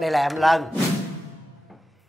đây là em lân.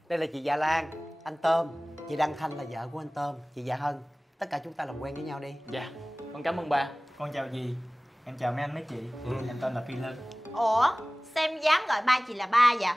Đây là chị dạ lan. Anh tôm. Chị đăng thanh là vợ của anh tôm chị dạ hân. Tất cả chúng ta làm quen với nhau đi. Dạ con cảm ơn ba con chào dì. Em chào mấy anh mấy chị. Em tên là phi lân. Ủa sao em dám gọi ba chị là ba vậy?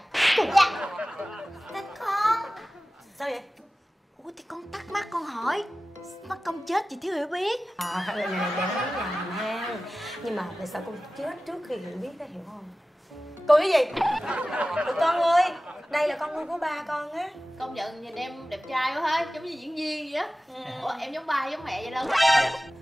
Dạ. Tên con. Sao vậy? Ủa thì con thắc mắc con hỏi. Mất công chết chị thiếu hiểu biết. À, này này bé nói nhầm ha Nhưng mà tại sao con chết trước khi hiểu biết đó hiểu không? Cô cái gì? Tụi con ơi Đây là con nuôi của ba con á. Công nhận nhìn em đẹp trai quá ha giống như diễn viên vậy á. Ủa em giống ba giống mẹ vậy đâu?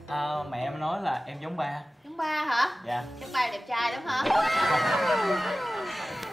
À, mẹ em nói là em giống ba. Giống ba hả? Dạ. Giống ba đẹp trai lắm hả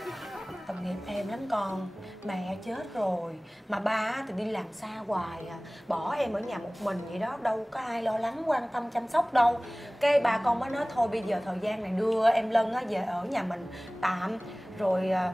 Tội nghiệp em lắm con. Mẹ chết rồi. Mà ba thì đi làm xa hoài à. Bỏ em ở nhà một mình vậy đó. Đâu có ai lo lắng quan tâm chăm sóc đâu. Cái ba con mới nói thôi bây giờ thời gian này đưa em Lân á về ở nhà mình tạm. Rồi à,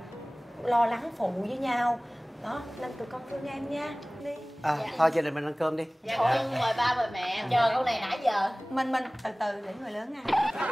lo lắng phụ với nhau. Đó nên tụi con thương em nha. Đi. À thôi gia đình mình ăn cơm đi. Dạ con mời ba mời mẹ. Chờ câu này nãy giờ. Mình mình từ từ để người lớn ăn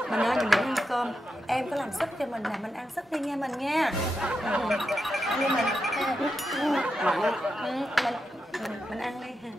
mình ơi mình ăn cơm. Em có làm súp cho mình nè mình ăn súp đi nha mình nha. Ừ. ăn đi mình mặn ừ, mình. Mình mình ăn đi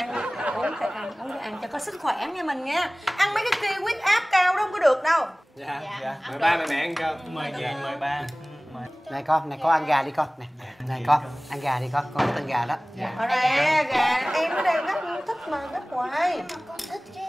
ăn đi. Uống thì ăn uống thì ăn cho có sức khỏe nha mình nha. Ăn mấy cái kia huyết áp cao đâu không có được đâu. Dạ dạ. mời ba mời mẹ ăn cơm. Mời dì mời ba. Ừ, mời này con này có ăn gà đi con. Này này con ăn gà đi con con thích ăn gà đó ở đây gà em ở đây gấp thích mà gấp hoài con thích chứ.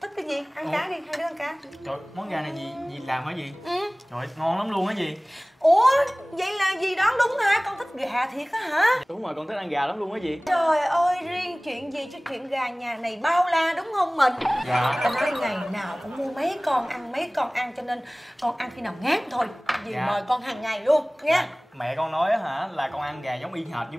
Thích cái gì? Ăn cá đi hai đứa ăn cá. Trời món gà này gì gì làm hả gì ừ trời ngon lắm luôn á gì ủa vậy là gì đoán đúng hả con thích gà thiệt á hả? Đúng rồi con thích ăn gà lắm luôn á gì Trời ơi, riêng chuyện gì chứ chuyện gà nhà này bao la đúng không mình? dạ. Ta nói ngày nào cũng mua mấy con ăn, mấy con ăn cho nên con ăn khi nào ngán thôi. Dì Dạ. mời con hàng ngày luôn nha. Mẹ con nói hả là con ăn gà giống y hệt như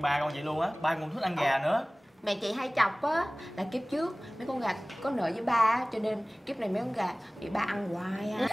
ba con vậy luôn á. Ba con thích ăn gà nữa mẹ chị hay chọc á là kiếp trước mấy con gà có nợ với ba á, cho nên kiếp này mấy con gà bị ba ăn hoài á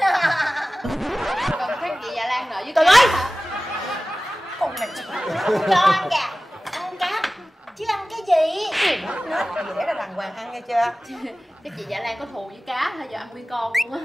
còn khác chị dạ lan nợ với cá ơi! Con này chị cho ăn gà ăn cá chứ ăn cái gì dễ ra đàng hoàng ăn nghe chưa? chắc chị dạ lan có thù với cá hay giờ ăn nguyên con luôn á.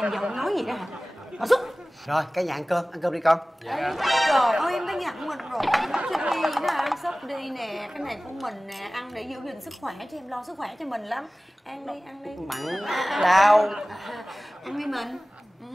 Em giờ không nói gì đó hả? Mà xúc rồi cái nhà ăn cơm ăn cơm đi con. Trời ơi em đã dặn mình rồi Chứ đi nó ăn súp đi nè Cái này của mình nè Ăn để giữ gìn sức khỏe cho em lo sức khỏe cho mình lắm. Ăn đi, ăn đi. Mặn đau. À, ăn đi mình. Ừ.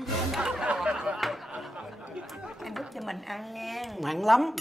em đút cho mình ăn nha. Mặn lắm.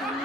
Ăn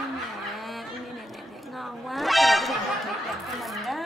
đi nè ăn đi nè ngon quá. Cái này đặc biệt dành cho mình đó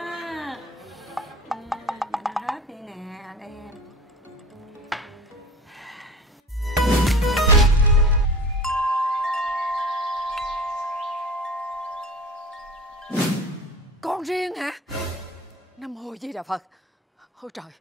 riêng hả? Nam Mô Di Đà Phật. Ôi trời.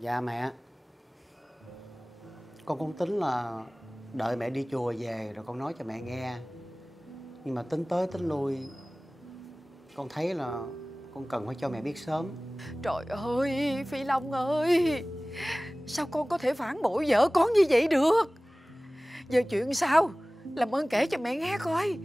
Dạ mẹ. Con cũng tính là đợi mẹ đi chùa về rồi con nói cho mẹ nghe. Nhưng mà tính tới tính lui con thấy là con cần phải cho mẹ biết sớm. Trời ơi Phi Long ơi. Sao con có thể phản bội vợ con như vậy được? Giờ chuyện sao? Làm ơn kể cho mẹ nghe coi.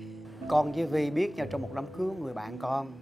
Con với vi biết nhau trong một đám cưới của người bạn con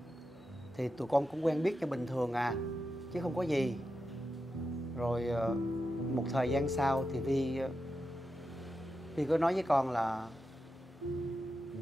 thì tụi con cũng quen biết cho bình thường à chứ không có gì. Rồi ờ, một thời gian sau thì vi ờ, vi có nói với con là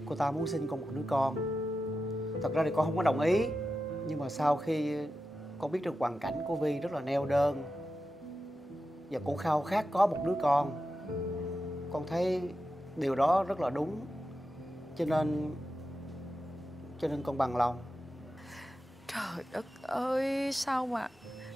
cô ta muốn sinh con một đứa con. Thật ra thì con không có đồng ý, nhưng mà sau khi con biết được hoàn cảnh của vi rất là neo đơn và cũng khao khát có một đứa con con thấy điều đó rất là đúng. Cho nên cho nên con bằng lòng. Trời đất ơi Sao mà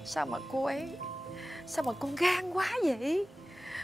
Sao mà cô ấy Sao mà con gan quá vậy?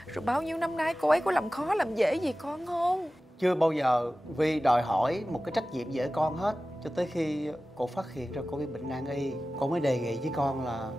Rồi bao nhiêu năm nay cô ấy có làm khó làm dễ gì con không? Chưa bao giờ vi đòi hỏi một cái trách nhiệm về con hết cho tới khi cô phát hiện ra cô bị bệnh nan y. Cô mới đề nghị với con là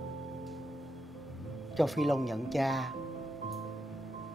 cho phi long nhận cha.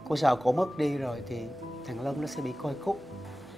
Cô sợ cổ mất đi rồi thì thằng lân nó sẽ bị coi khúc.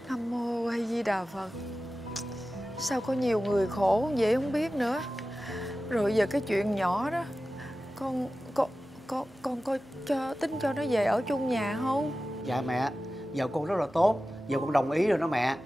Nam Mô A Di Đà Phật Sao có nhiều người khổ vậy không biết nữa. Rồi giờ cái chuyện nhỏ đó Con con con con có cho tính cho nó về ở chung nhà không? Dạ mẹ vợ con rất là tốt vợ con đồng ý rồi đó mẹ.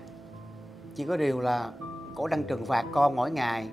Chỉ có điều là cổ đang trừng phạt con mỗi ngày.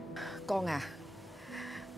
Con à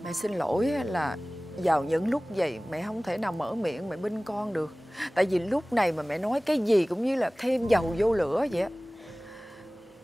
Mẹ xin lỗi là vào những lúc vậy mẹ không thể nào mở miệng mẹ binh con được. Tại vì lúc này mà mẹ nói cái gì cũng như là thêm dầu vô lửa vậy á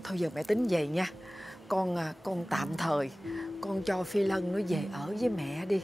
thôi giờ mẹ tính vậy nha. Con à, con tạm thời. Con cho phi lân nó về ở với mẹ đi.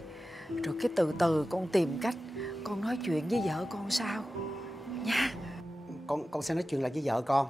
Rồi cái từ từ con tìm cách. Con nói chuyện với vợ con sao? Nha. Con con sẽ nói chuyện lại với vợ con.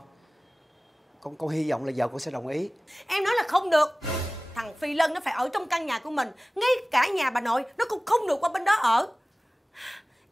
Con con hy vọng là vợ con sẽ đồng ý. Em nói là không được. Thằng Phi Lân nó phải ở trong căn nhà của mình. Ngay cả nhà bà nội nó cũng không được qua bên đó ở.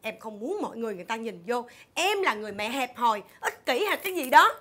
Em không muốn mọi người người ta nhìn vô. Em là người mẹ hẹp hòi Ích kỷ hay cái gì đó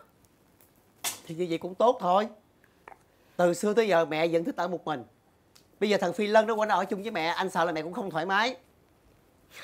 thì như vậy cũng tốt thôi. Từ xưa tới giờ mẹ vẫn thích ở một mình. Bây giờ thằng phi lân nó qua nó ở chung với mẹ anh sợ là mẹ cũng không thoải mái.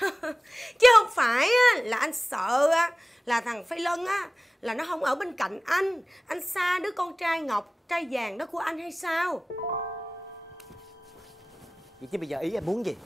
Chứ không phải á, là anh sợ á, là thằng Phi Lân á Là nó không ở bên cạnh anh. Anh xa đứa con trai ngọc Trai vàng đó của anh hay sao? Vậy chứ bây giờ ý em muốn gì?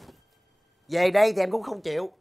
Về đây thì em cũng không chịu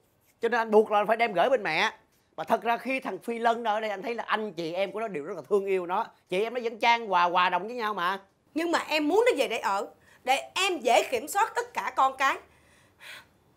cho nên anh buộc là phải đem gửi bên mẹ mà thật ra khi thằng phi lân nó ở đây anh thấy là anh chị em của nó đều rất là thương yêu nó. Chị em nó vẫn trang hòa hòa đồng với nhau mà. Nhưng mà em muốn nó về đây ở Để em dễ kiểm soát tất cả con cái.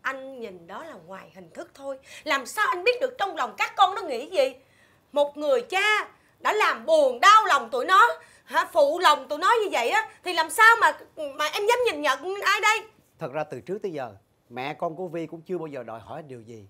Anh nhìn đó là ngoài hình thức thôi. Làm sao anh biết được trong lòng các con nó nghĩ gì? Một người cha đã làm buồn đau lòng tụi nó hả Phụ lòng tụi nó như vậy á Thì làm sao mà mà em dám nhìn nhận ai đây? Thật ra từ trước tới giờ mẹ con của vi cũng chưa bao giờ đòi hỏi điều gì.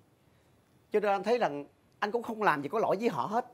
Cho nên anh thấy rằng anh cũng không làm gì có lỗi với họ hết.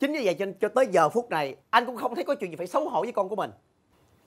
Chính vì vậy cho, cho tới giờ phút này anh cũng không thấy có chuyện gì phải xấu hổ với con của mình.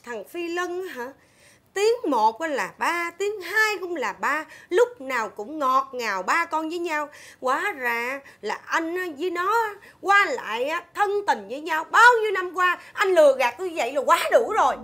Thằng Phi Lân hả? Tiếng một là ba, tiếng hai cũng là ba. Lúc nào cũng ngọt ngào ba con với nhau. Quá ra là anh với nó qua lại thân tình với nhau. Bao nhiêu năm qua anh lừa gạt tôi vậy là quá đủ rồi.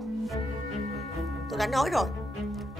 Tôi đã nói rồi.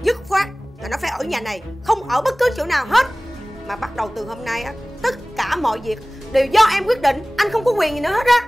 Dứt khoát là nó phải ở nhà này Không ở bất cứ chỗ nào hết. Mà bắt đầu từ hôm nay á Tất cả mọi việc đều do em quyết định. Anh không có quyền gì nữa hết á.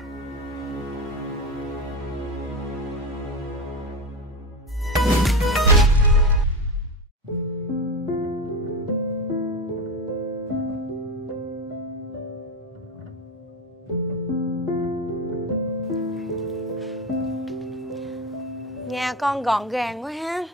Nhà con gọn gàng quá ha.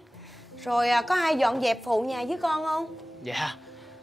Rồi à, có ai dọn dẹp phụ nhà với con không? Dạ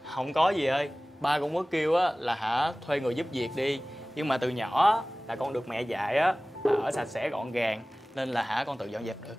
Không có gì ơi Ba cũng có kêu á là hả thuê người giúp việc đi. Nhưng mà từ nhỏ á, là con được mẹ dạy á là ở sạch sẽ gọn gàng Nên là hả con tự dọn dẹp được.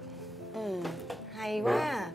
Ừ, hay quá à.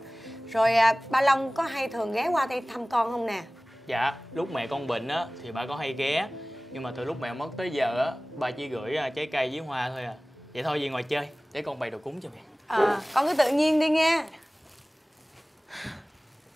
Rồi à, ba Long có hay thường ghé qua đây thăm con không nè? Dạ lúc mẹ con bệnh á thì ba có hay ghé. Nhưng mà từ lúc mẹ mất tới giờ á Ba chỉ gửi à, trái cây với hoa thôi à. Vậy thôi về ngoài chơi để con bày đồ cúng cho mẹ. Ờ, con cứ tự nhiên đi nghe.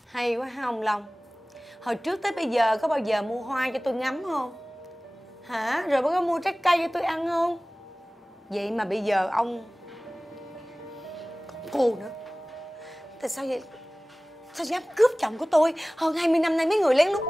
Hay quá ha ông Long Hồi trước tới bây giờ có bao giờ mua hoa cho tôi ngắm không? Hả? Rồi có mua trái cây cho tôi ăn không? Vậy mà bây giờ ông Còn cô nữa Tại sao vậy? Sao dám cướp chồng của tôi Hơn 20 năm nay mấy người lén lút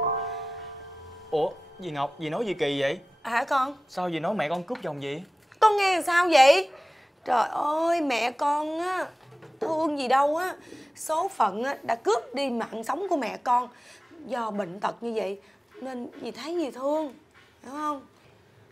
Ủa dì Ngọc dì nói gì kỳ vậy Hả con? Sao dì nói mẹ con cướp chồng gì Con nghe làm sao vậy? Trời ơi mẹ con á Thương gì đâu á Số phận á đã cướp đi mạng sống của mẹ con Do bệnh tật như vậy Nên dì thấy dì thương Hiểu không?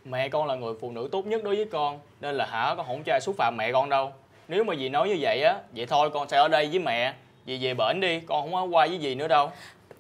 Mẹ con là người phụ nữ tốt nhất đối với con Nên là hả con không cho ai xúc phạm mẹ con đâu. Nếu mà dì nói như vậy á Vậy thôi con sẽ ở đây với mẹ. Dì về bển đi con không có qua với dì nữa đâu.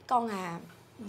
Con à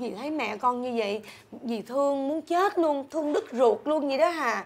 Dì thấy mẹ con như vậy Dì thương muốn chết luôn Thương đứt ruột luôn vậy đó hà.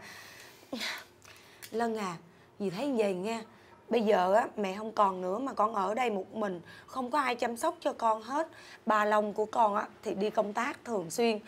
Lân à Dì thấy vậy nha Bây giờ á, mẹ không còn nữa mà con ở đây một mình, Không có ai chăm sóc cho con hết. Bà Long của con á, thì đi công tác thường xuyên.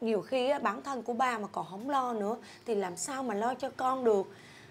Nhiều khi á, bản thân của ba mà còn không lo nữa, Thì làm sao mà lo cho con được?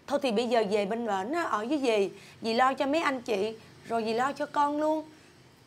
Thôi thì bây giờ về bên bển á, ở với dì. Dì lo cho mấy anh chị, Rồi dì lo cho con luôn.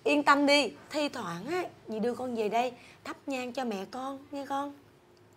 Yên tâm đi, Thi thoảng á, dì đưa con về đây, Thắp nhang cho mẹ con, nghe con.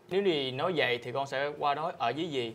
Nếu dì nói vậy thì con sẽ qua đó ở với dì.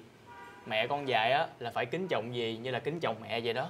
Mẹ con dạy á là phải kính trọng dì như là kính trọng mẹ vậy đó?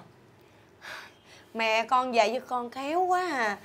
Mẹ con dạy cho con khéo quá à.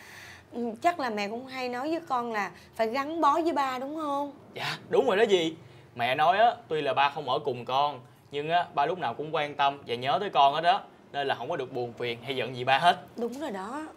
Ừ, Chắc là mẹ cũng hay nói với con là Phải gắn bó với ba đúng không? Dạ đúng rồi đó dì. Mẹ nói á tuy là ba không ở cùng con Nhưng á ba lúc nào cũng quan tâm và nhớ tới con hết đó Nên là không có được buồn phiền hay giận gì ba hết. Đúng rồi đó.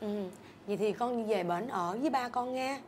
Ừ, Vậy thì con đi về bển ở với ba con nghe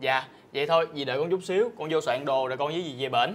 Dạ vậy thôi dì đợi con chút xíu Con vô soạn đồ rồi con với dì về bển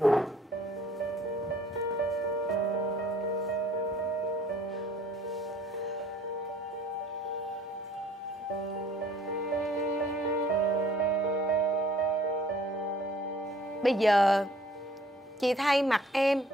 Bây giờ chị thay mặt em,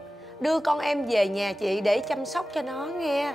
đưa con em về nhà chị để chăm sóc cho nó nghe.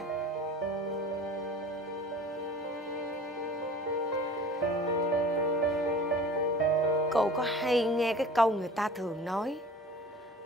Cậu có hay nghe cái câu người ta thường nói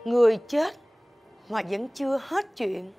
Người chết mà vẫn chưa hết chuyện.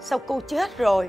Sao cô chết rồi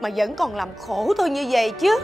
Mà vẫn còn làm khổ tôi như vậy chứ?